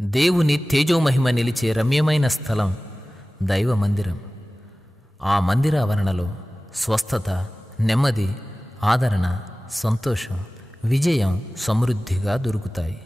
దేవుని తేజోమహిమ నిలిచే రమ్యమైన స్థలం దైవ మందిరం. ఆ మందిర ఆవరణలో స్వస్థత నెమ్మది ఆదరణ సంతోషం విజయం సమృద్ధిగా దొరుకుతాయి.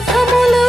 কথা বলো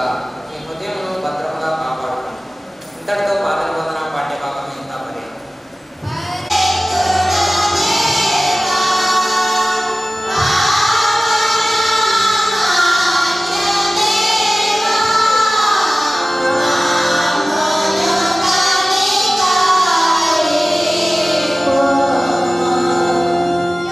있다.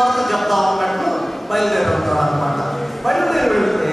వీళ్ళకి చెప్తా ఉన్నట్టు అన్నట్టు బయలుదేరి అనమాట బయలుదేరి వెళ్తే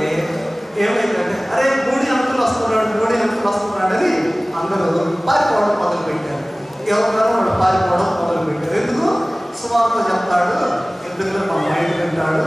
ఏమైందంటే అరే మూడి అంకులు వస్తున్నాడు మూడి అంకులు వస్తున్నాడని అందరూ పారిపోవడం మొదలు పెట్టారు ఎవరికైనా వాళ్ళు పారిపోవడం మొదలు పెట్టారు ఎందుకు? సువార్త చెప్తాడు ఎందుకంటే మా మైండ్ వింటాడు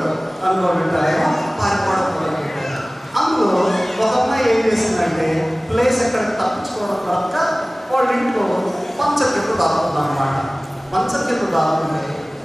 ఏమో పారిపోవడం మొదలు పెట్టారు అందులో ఒక అమ్మాయి ఏం చేసిందంటే ప్లేస్ ఎక్కడ తప్పించుకోవడం తర్వాత వాళ్ళ ఇంట్లో పంచ కింద దాక్కుంది అనమాట పంచ కింద దాక్కుంటే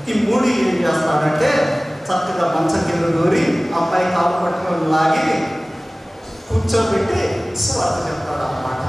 ఈ మూడు ఏం చేస్తాడంటే చక్కగా మంచం కింద దూరి అమ్మాయి కాలు పట్టుకొని లాగి కూర్చోబెట్టి స్వార్థ చెప్తాడు అన్నమాట.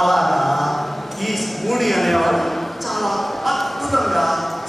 అలాగా ఈ మూడి అనేవాడు చాలా అద్భుతంగా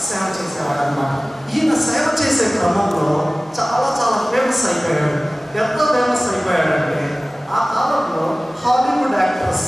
సేవ చేసేవాడు అనమాట ఈయన సేవ చేసే క్రమంలో చాలా చాలా ఫేమస్ అయిపోయాడు. ఎంత ఫేమస్ అయిపోయాడంటే ఆ కాలంలో హాలీవుడ్ యాక్ట్రెస్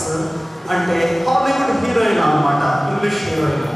అంటే హాలీవుడ్ హీరోయిన్ అనమాట ఇంగ్లీష్ హీరోయిన్.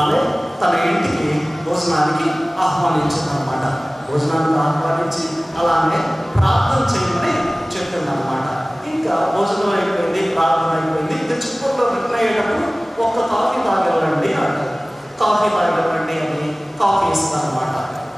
ఆమె తన ఇంటికి భోజనానికి ఆహ్వానించిందనమాట భోజనానికి ఆహ్వానించి అలానే ప్రార్థన చేయమని చెప్పిందనమాట ఇంకా భోజనం అయిపోయింది ప్రార్థన అయిపోయింది. ఇంకా చిక్కుల్లో రిటర్న్ అయ్యేటప్పుడు ఒక్క కాఫీ తాగలండి అంటారు. కాఫీ తాగలండి అని కాఫీ ఇస్తానమాట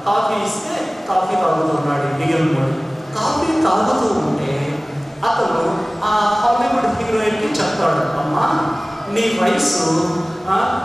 కాఫీ ఇస్తే కాఫీ తాగుతున్నాడు మిగిలినోడు కాఫీ తాగుతూ ఉంటే అతను ఆ హాలీవుడ్ హీరోయిన్కి చెప్తాడు అమ్మా నీ వయసు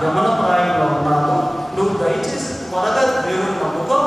యమన ప్రాయంలో ఉన్నాను నువ్వు దయచేసి త్వరగా దేవుని నమ్ముకో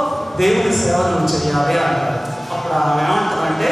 దేవుని సేవ నువ్వు చేయాలి అంటారు అప్పుడు ఆమె ఏమంటారంటే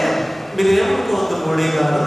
మీరు ఏమనుకోవద్దు మోడీ గారు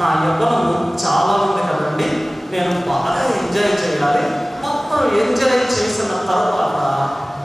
నా యవ్వనము చాలా ఉంది కదండి నేను బాగా ఎంజాయ్ చేయాలి మొత్తం ఎంజాయ్ చేసిన తర్వాత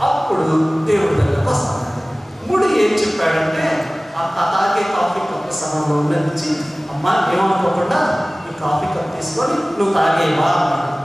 అప్పుడు దేవుడి దగ్గరకు వస్తాను. ముడి ఏం చెప్పాడంటే ఆ తాగే కాఫీ కప్ సమయంలో నుంచి అమ్మా ఏమనుకోకుండా ఈ కాఫీ కప్ తీసుకొని నువ్వు తాగేవా అన్నాడు.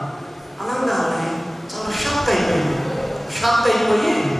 అనగానే చాలా షాక్ అయిపోయింది. షాక్ అయిపోయి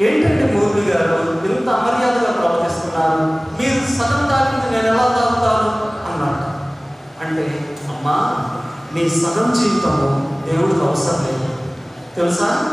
ఏంటంటే మూర్తి గారు? ఇంత అమర్యాదగా ప్రవర్తిస్తున్నారు. మీరు సగం తాగింది నేను ఎలా తాగుతాను? అన్నాడు. అంటే అమ్మా నీ సగం జీవితము దేవుడికి అవసరం లేదు. తెలుసా?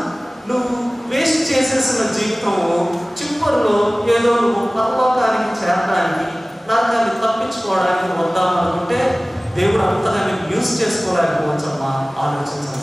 నువ్వు వేస్ట్ చేసేసిన జీవితము చివరిలో ఏదో నువ్వు పరలోకానికి చేరడానికి నరకాన్ని తప్పించుకోవడానికి వద్దామనుకుంటే దేవుడు అంతగా నేను యూజ్ వచ్చమ్మా ఆలోచించమ్మా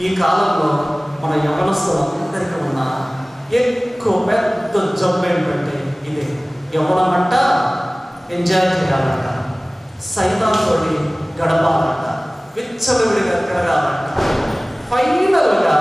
ఈ కాలంలో మన యవనస్తులందరికీ ఉన్న ఎక్కువ పెద్ద జబ్బు ఏంటంటే ఇదే. యవనమంట ఎంజాయ్ చేయాలంట. సైతాంతో గడపాలంట. విచ్చలవిడిగా తిరగాలంట. ఫైనల్గా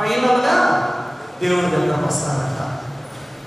ఫైనల్గా దేవుడి దగ్గర వస్తాడంట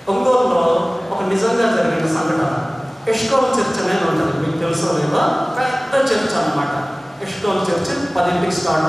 ఒంగోలులో ఒక నిజంగా జరిగిన సంఘటన. ఇష్కోల్ చర్చ్ అనేది ఉంటుంది. మీకు తెలుసో లేదా? పెద్ద చర్చ్ అనమాట ఇష్కోల్ చర్చ్ పదింటికి స్టార్ట్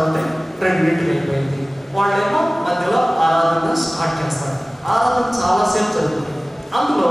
అవుతే అయిపోయింది. వాళ్ళేమో మధ్యలో ఆరాధన స్టార్ట్ చేస్తారు. ఆరాధన చాలాసేపు జరుగుతుంది. అందులో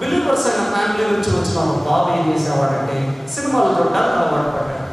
బిలీవర్స్ అయిన ఫ్యామిలీ నుంచి వచ్చిన బాబు ఏం చేసేవాడంటే సినిమాలు చూడడానికి అలవాటు పడ్డాడు.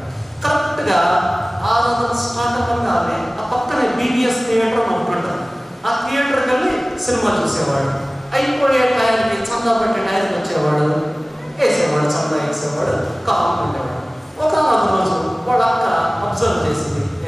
కరెక్ట్గా ఆరాధన స్టార్ట్ అవ్వగానే ఆ పక్కనే బీబీఎస్ థియేటర్ అని ఒకటి ఆ థియేటర్కి వెళ్ళి సినిమా చూసేవాడు. అయిపోయే టైంకి చందా పట్టే టైంకి వచ్చేవాడు. వేసేవాడు చందా వేసేవాడు కామ్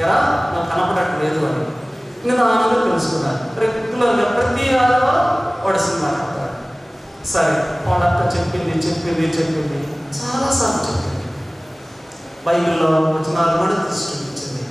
ఉండేవాడు ఒక కనపడట్లేదు అని. నిదానంగా తెలుసుకున్నాను. రెగ్యులర్గా ప్రతి ఆదివారం వాడు సినిమా కడతాడు సరే వాళ్ళక్క చెప్పింది చెప్పింది చెప్పింది. చాలాసార్లు చెప్పింది. బైబిల్లో వచనాలు కూడా దృష్టి ఇచ్చింది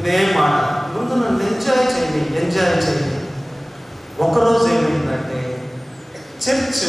ఇదే మాట. ముందు నన్ను ఎంజాయ్ చేయండి ఎంజాయ్ చేయండి. ఒకరోజు ఏమైందంటే చర్చ్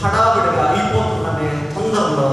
హడావిడిగా అయిపోతుందనే తొందరలో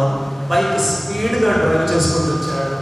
బైక్ స్పీడ్గా డ్రైవ్ చేసుకుంటూ వచ్చాడు.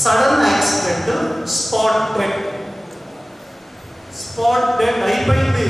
Sudden accident spot dead spot dead అయిపోయింది.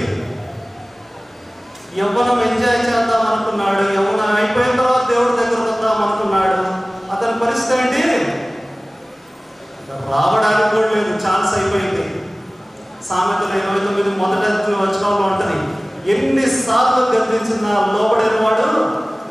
యవ్వనం ఎంజాయ్ చేద్దాం అనుకున్నాడు. యవ్వనం అయిపోయిన తర్వాత దేవుడి దగ్గరకు వద్దాం అనుకున్నాడు. అతని పరిస్థితి ఏంటి? రావడానికి కూడా లేదు. ఛాన్స్ అయిపోయింది. సామెతలు ఇరవై తొమ్మిది మొదట వచనంలో ఉంటుంది. ఎన్నిసార్లు గర్తించిన లోబడిన వాడు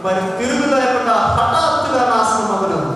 మరి తిరుగులేకుండా హఠాత్తుగా నాశనం అవ్వను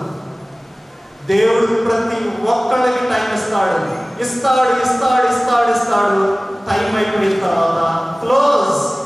దేవుడు ప్రతి ఒక్కళ్ళకి టైం ఇస్తాడు. ఇస్తాడు ఇస్తాడు ఇస్తాడు ఇస్తాడు. టైం అయిపోయిన తర్వాత క్లోజ్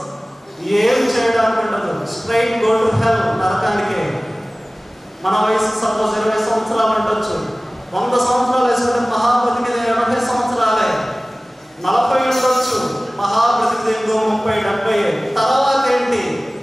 ఏం చేయడానికి ఉండదు. స్ట్రైట్ గో టు హెల్ నరకానికే. మన వయసు సపోజ్ ఇరవై సంవత్సరాలు ఉండొచ్చు. వంద సంవత్సరాలు వేసుకుంటే మహాబతికి ఎనభై సంవత్సరాలే. నలభై ఉండొచ్చు. మహాబతికి ఇంకో ముప్పై డెబ్బై. తర్వాత ఏంటి?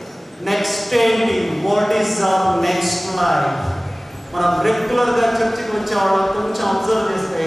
నెక్స్ట్ ఏంటి? What is our next life మనం రెగ్యులర్గా చర్చికి వచ్చేవాళ్ళం కొంచెం అబ్జర్వ్ చేస్తే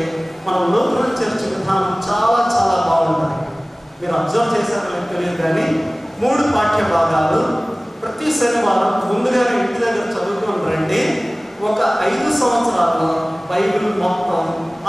మన లోపల చర్చ్ విధానం చాలా చాలా బాగుంటుంది. మీరు అబ్జర్వ్ చేశారో మీకు తెలియదు కానీ మూడు పాఠ్య భాగాలు. ప్రతి శనివారం ముందుగానే ఇంటి దగ్గర చదువుకుని రండి. ఒక ఐదు సంవత్సరాల్లో బైబిల్ మొత్తం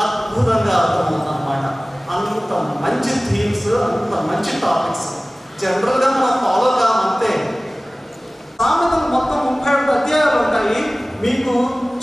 అద్భుతంగా అర్థమవుతుంది అనమాట అంత మంచి థీమ్స్ అంత మంచి టాపిక్స్ జనరల్గా మనం ఫాలో కామంతే సామెతలు మొత్తం ముప్పై ఒకటి అధ్యాయాలు ఉంటాయి. మీకు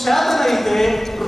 చేతనైతే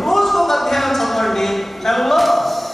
రోజు ఒక అధ్యాయం చదవండి. నెలలో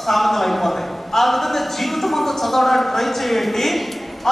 సామెతం అయిపోతాయి ఆ విధంగా జీవితం అంతా చదవడానికి ట్రై చేయండి.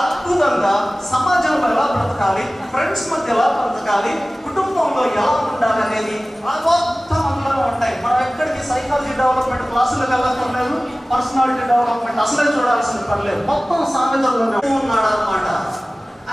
అద్భుతంగా సమాజంలో ఎలా బ్రతకాలి ఫ్రెండ్స్ మధ్య ఎలా బ్రతకాలి కుటుంబంలో ఎలా ఉండాలి అనేది ఆ మొత్తం అందులో ఉంటాయి. మనం ఎక్కడికి సైకాలజీ డెవలప్మెంట్ క్లాసులకు వెళ్ళక్కర్లేదు పర్సనాలిటీ డెవలప్మెంట్ అసలే చూడాల్సిన పర్లేదు మొత్తం సామెతల్లోనే ఉన్నాడు అనమాట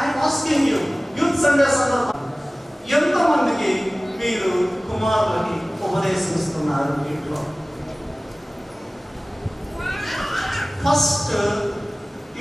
I asking you youth Sunday సందర్భం ఎంతమందికి మీరు కుమారులకి ఉపదేశిస్తున్నారు ఇంట్లో. ఫస్ట్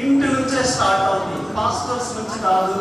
ఇంటి నుంచే స్టార్ట్ అవుతుంది. పాస్టర్స్ నుంచి కాదు.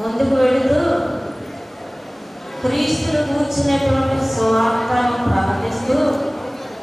ముందుకు వెళుతూ క్రీస్తును కూర్చున్నటువంటి స్వార్థను ప్రకటిస్తూ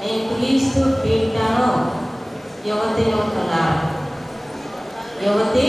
నేను క్రీస్తు బిడ్డను యువతి యువకులారా యువతి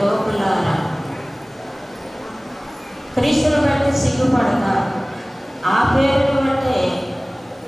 యువకులారా క్రీస్తును బట్టి సిగ్గుపడక. ఆ పేరును బట్టి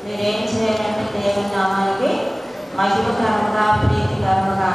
మీరేం చేయాలంటే దేవుని నామానికి మహిమకరంగా ప్రీతికరంగా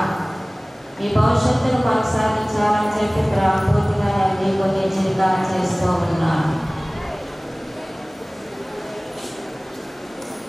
మీ భవిష్యత్తును కొనసాగించాలని చెప్పి ప్రాపూర్తిగా మీకు హెచ్చరిక చేస్తూ ఉన్నాను.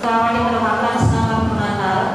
కాబట్టి ఇక్కడ మంగళ స్నానం అన్నారు.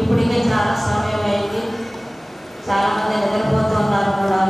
ఇప్పుడు ఇంకా చాలా సమయం అయింది. చాలామంది నిద్రపోతున్నారు కూడా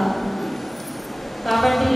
కాబట్టి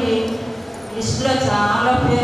లిస్టులో చాలా పేరు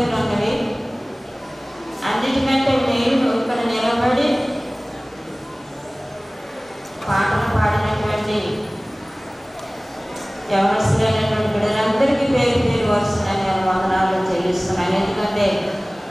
పేరు పేరు వస్తున్నాయి నేను వందనాలు చెల్లిస్తున్నాను. ఎందుకంటే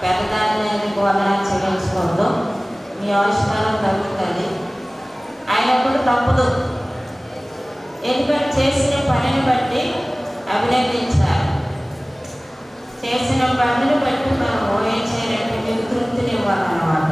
పెద్దదాన్ని నేను వందనాలు చెల్లించకూడదు మీ ఆవిష్కారం తగ్గుతుంది. అయినప్పుడు తప్పదు. ఎందుకంటే చేసిన పనిని బట్టి అభినందించాలి. చేసిన పనిని బట్టి మనం ఏం చేయాలంటే మీకు తృప్తిని ఇవ్వాలన్నమాట.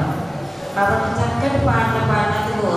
కాబట్టి చక్కటి పాటలు పాడినందుకు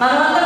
మనమందరం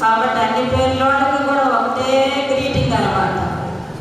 కాబట్టి అన్ని పేర్లోకి కూడా ఒకటే గ్రీటింగ్ అనమాట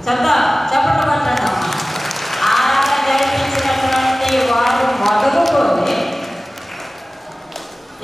చెప్తా చెప్పండి పట్టండి ఆరాధన జరిపించినటువంటి వారు మొదలుకొని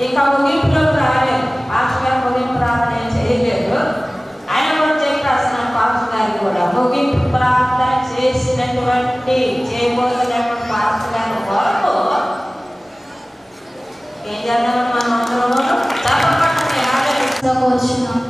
ఇంకా ముగింపులో రాలేదు. పాస్టర్ గారు ముగింపు ప్రార్థన ఏం చేయలేదు. ఆయన కూడా చెప్పాల్సిన పాస్టర్ గారు కూడా ముగింపు ప్రార్థన చేసినటువంటి చేయబోతున్నటువంటి పాస్టర్ గారు వరకు ఏం చేద్దామని మనం అందరము చెప్పబట్టండి కోరుచున్నాం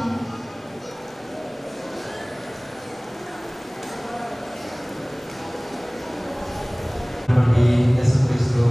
ఉన్నటువంటి యేసుక్రీస్తు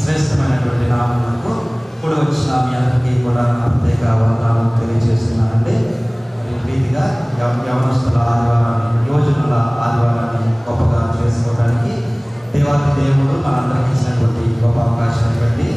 శ్రేష్టమైనటువంటి నామములకు కూడి వచ్చిన మీ అందరికీ కూడా నా ప్రత్యేక వందనాలు తెలియజేస్తున్నానండి రీతిగా ప్రీతిగా యవ- యవనస్తుల ఆదివారాన్ని యువజనుల ఆదివారాన్ని గొప్పగా చేసుకోవడానికి దేవాది దేవుడు మనందరికీ ఇచ్చినటువంటి గొప్ప అవకాశాన్ని బట్టి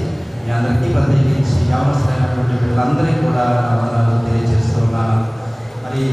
మీ అందరికీ ప్రత్యేకించి యవనస్తులైనటువంటి వీళ్ళందరికీ కూడా నా తెలియజేస్తూ తెలియజేస్తున్నాను మరి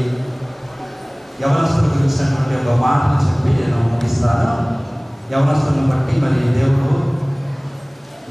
యవనస్తుల గురించినటువంటి ఒక మాటను చెప్పి నేను ముగిస్తాను. యవనస్తులను బట్టి మరి దేవుడు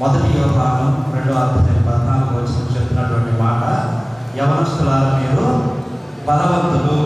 మొదటి యోగాను రెండో అధ్యాయం పద్నాలుగు వచ్చిన చెప్పినటువంటి మాట యవనస్తుల మీరు బలవంతులు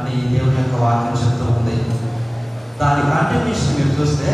అని దేవుని యొక్క వాక్యం చెప్తూ ఉంది. దాని కంటిన్యూషన్ మీరు చూస్తే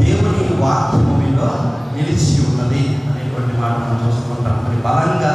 దేవుని వాక్యము మీలో నిలిచి ఉన్నది అనేటువంటి మాట మనం చూసుకుంటాం. మరి బలంగా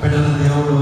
బిడ్డలు దేవుడు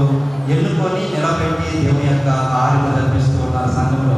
ఎన్నుకొని నిలబెట్టి దేవుని యొక్క ఆరుగా జరిపిస్తూ ఉన్నారు సంఘంలో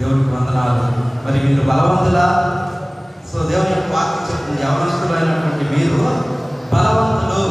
దేవుడికి వందనాలు మరి మీరు బలవంతులా? సో దేవుని యొక్క వాక్యం చెప్తుంది. యవనస్తులైనటువంటి మీరు బలవంతులు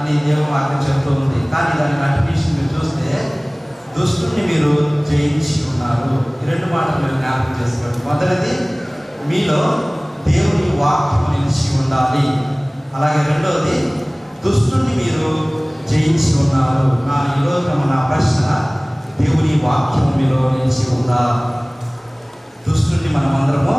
అని దేవుని వాక్యం చెప్తూ ఉంది. కానీ దాని కంటిన్యూషన్ మీరు చూస్తే దుష్టుని మీరు జయించి ఉన్నారు. ఈ రెండు మాటలు మీరు జ్ఞాపకం చేసుకోండి. మొదటిది మీలో దేవుని వాక్యం నిలిచి ఉండాలి. అలాగే రెండవది దుష్టుని మీరు జయించి ఉన్నారు. నా ఈరోజు నా ప్రశ్న దేవుని వాక్యం మీలో నిలిచి ఉందా? దుష్టుని మనమందరము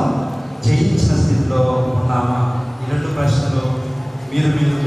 జయించిన స్థితిలో ఉన్నామా? ఈ రెండు ప్రశ్నలు మీరు మీరు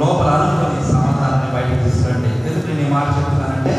లోపల అనుకుని సమాధానాన్ని బయటకు తీసుకురండి. ఎందుకు నేను మాట చెప్తున్నానంటే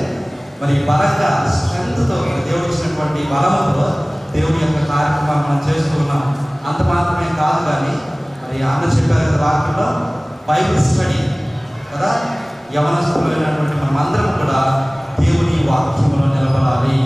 మరి బలంగా స్ట్రెంగ్త్తో దేవుడు ఇచ్చినటువంటి బలంతో దేవుని యొక్క కార్యక్రమాలు మనం చేస్తూ ఉన్నాం. అంత మాత్రమే కాదు కానీ మరి అన్న చెప్పారు కదా వాక్యంలో బైబిల్ స్టడీ కదా? యవనస్తులైనటువంటి మనమందరం కూడా దేవుని వాక్యంలో నిలబడాలి.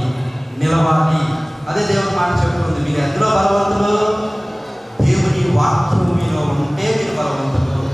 నిలవాలి. అదే దేవుని మాట చెప్తుంది. మీరు ఎందులో బలవంతులు? దేవుని వాక్యము మీలో ఉంటే మీరు బలవంతులు.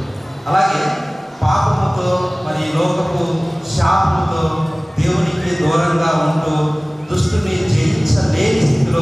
అలాగే పాపముతో మరి లోకపు శాపముతో దేవునికి దూరంగా ఉంటూ దుష్టుని జయించలేని స్థితిలో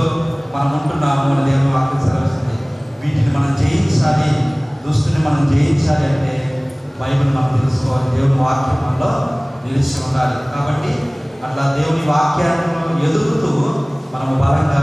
మనం ఉంటున్నాము అని దేవుని వాక్యం వీటిని మనం జయించాలి దుస్తుని మనం జయించాలి అంటే బైబిల్ మనం తెలుసుకోవాలి. దేవుని వాక్యంలో నిలిచి ఉండాలి. కాబట్టి అట్లా దేవుని వాక్యాన్ని ఎదుగుతూ మనము బలంగా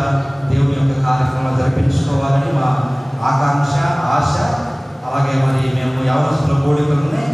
దేవుని యొక్క కార్యక్రమాలు జరిపించుకోవాలని మా ఆకాంక్ష ఆశ. అలాగే మరి మేము యవనస్తుల కోడికల్ని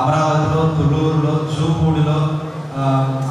అమరావతిలో తుళ్ళూరులో చూపూడిలో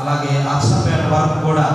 అలాగే అక్షపేట వరకు కూడా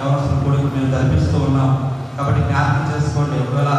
యవనస్తుల కోడికలు మేము జరిపిస్తూ ఉన్నాం. కాబట్టి జ్ఞాపకం చేసుకోండి. ఒకవేళ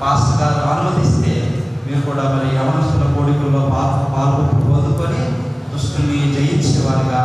పాస్టర్ గారు అనుమతిస్తే మీరు కూడా మరి యవనస్తుల కోడికల్లో పాల్గొ పాల్గొ పొందుకొని దుష్టుని జయించే వారిగా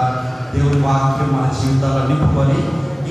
దేవుడి వాక్యం మన జీవితాల్లో నింపుకొని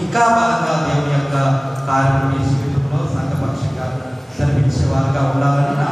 ఇంకా బలంగా దేవుని యొక్క కార్యక్రమం మీ జీవితంలో సంఘపక్షంగా జరిపించే వారిగా ఉండాలని నా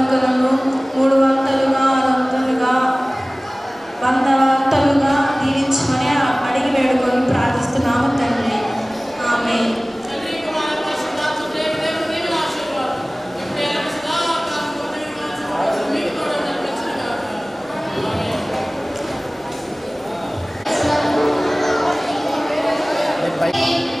Bye.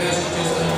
igreja de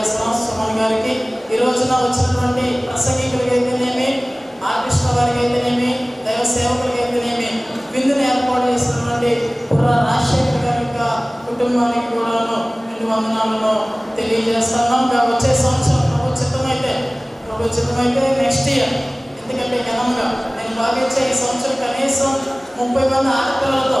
అలాగే నెక్స్ట్ ఇయర్ ఎందుకంటే ఘనంగా నేను భావించే ఈ సంవత్సరం కనీసం ముప్పై మంది ఆడపిల్లలతో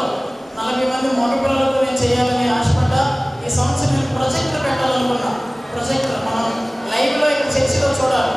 నలభై మంది మగపిల్లలతో నేను చేయాలని ఆశపడ్డా. ఈ సంవత్సరం నేను ప్రొజెక్టర్ పెట్టాలనుకున్నా. ప్రొజెక్టర్ మనం లైవ్లో ఇక్కడ చర్చిలో చూడాలి.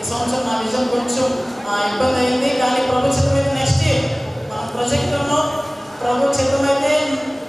ఈ సంవత్సరం నా విజయం కొంచెం ఇబ్బంది అయింది. కానీ ప్రభు చిత్తమైన నెక్స్ట్ ఇయర్ మనం ప్రొజెక్టర్ను ప్రభు చిత్తమైతే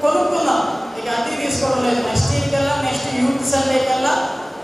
కొనుక్కుందాం. ఇక అన్నీ తీసుకోవడం లేదు. నెక్స్ట్ ఇయర్ కల్లా నెక్స్ట్ యూత్ సండే కల్లా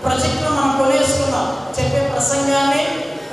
ప్రొజెక్టులు మనం కొనేసుకున్నాం. చెప్పే ప్రసంగాన్ని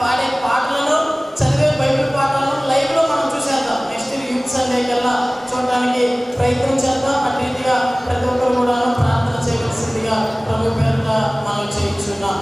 పాడే పాటలను చదివే బైబిల్ పాఠాలను లైవ్లో మనం చూసేద్దాం. నెక్స్ట్ యూత్ సండే కల్లా చూడడానికి ప్రయత్నం చేద్దాం. అటు రీతిగా ప్రతి ఒక్కరు కూడా ప్రార్థన చేయవలసిందిగా ప్రభు పేరుట మనం చేయించున్నాం.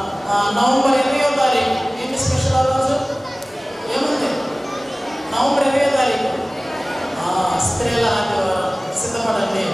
నవంబర్ ఇరవయో తారీఖు. ఏంటి స్పెషల్ ఆ రోజు? ఏముంది? నవంబర్ ఇరవై తారీఖు. స్త్రీల ఆదివారం. సిద్ధపడండి.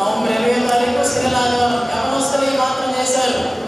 నవంబర్ ఇరవై తారీఖు స్త్రీల ఆదివారం. వస్తారు ఈ మాత్రం చేశారు?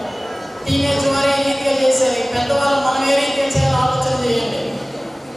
టీనేజ్ వారు ఏ రీతిగా చేశారు? పెద్దవాళ్ళు మనం ఏ రీతిగా చేయాలో ఆలోచన చేయండి.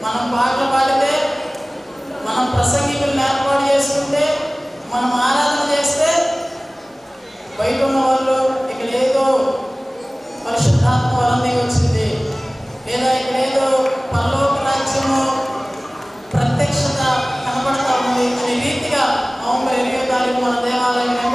మనం పాటలు పాడితే మనం ప్రసంగికులను ఏర్పాటు చేసుకుంటే మనం ఆరాధన చేస్తే బయట ఉన్న వాళ్ళు ఇక్కడ ఏదో పరిశుద్ధాత్మ వరం వచ్చింది. లేదా ఇక్కడ ఏదో పరలోక రాజ్యము ప్రత్యక్షత కనబడతా ఉంది అనే రీతిగా నవంబర్ ఇరవై తారీఖు మన దేవాలయం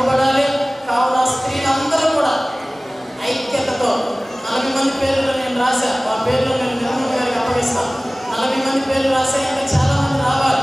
నలభై మంది చాలా మంది రావాలి.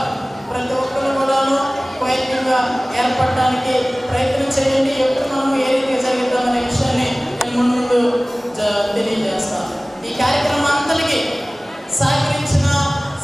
ప్రతి ఒక్కరు కూడాను వైద్యంగా ఏర్పడటానికి ప్రయత్నం చేయండి. ఎప్పుడు మనం ఏ రీతిగా జరుగుతామనే విషయాన్ని నేను ముందు ముందు తెలియజేస్తాను. ఈ కార్యక్రమం అంతటికి సహకరించిన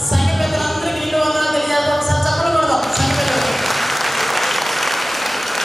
సంఘ పెద్దలందరికీ ఇల్లు వందనాలు తెలియజేద్దాం ఒకసారి చెప్పడం సంఘ పెద్దలు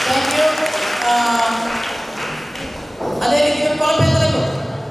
థ్యాంక్ యూ అదే రీతిగా కుల పెద్దలకు.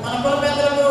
మన కుల పెద్దలకు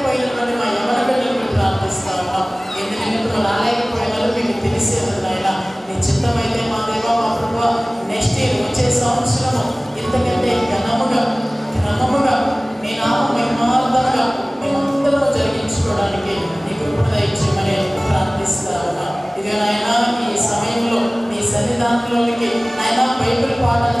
తీసుకోవడానికి నీ కృపణ ఇచ్చేమని ప్రార్థిస్తా ఉన్నా ఇదిగో నాయన ఈ సమయంలో నీ సన్నిధానంలోనికి నాయన బైబిల్ పాఠాలు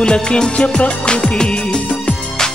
పులకించే ప్రకృతి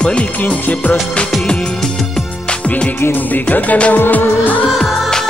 పలికించే ప్రకృతి. విరిగింది గగనం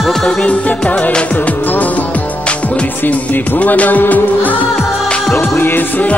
ఒక వింత తారతో కురిసింది భువనం. ప్రభుయే యేసు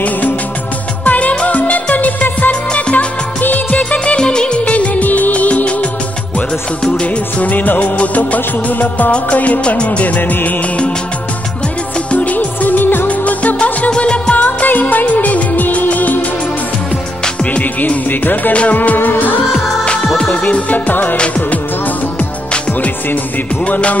మురిసింది భువనం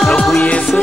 ప్రభు యేసు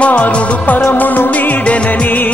కుమారుడు పరమును వీడెనని.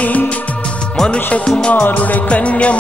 మనుష కుమారుడే కన్య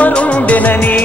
పరుండెనని.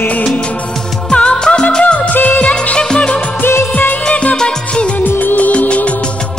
రక్షకుడు యేసయ్యగా వచ్చినని.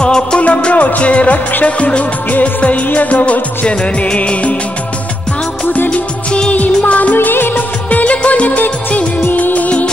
పాపుల బ్రోచే రక్షకుడు ఏ సయ్యగా వచ్చెనని. కాపుదలిచ్చే ఇమ్మానుయేలు వెలుగును తెచ్చినని.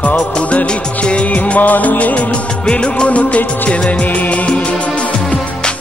కాపుదలిచ్చే ఇమ్మానుయేలు వెలుగును తెచ్చెనని.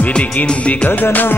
వెలిగింది గగనం.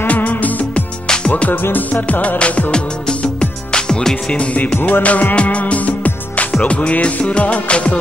ఒక వింత తారతో మురిసింది భువనం. ప్రభు యేసు రాకతో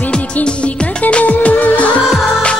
వెలిగింది గగనం.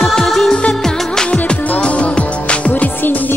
ఒక వింత తారతో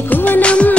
భువనం.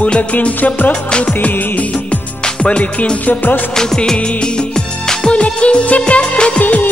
పులకించే ప్రకృతి పలికించే ప్రస్తుతి. పులకించి ప్రకృతి.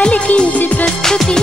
పలికించి ప్రస్తుతి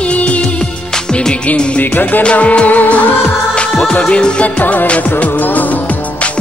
విరిగింది గగనం ఒక వింత తారతో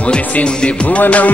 మురిసింది భువనం.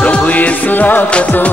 ప్రభు యేసు రాకతో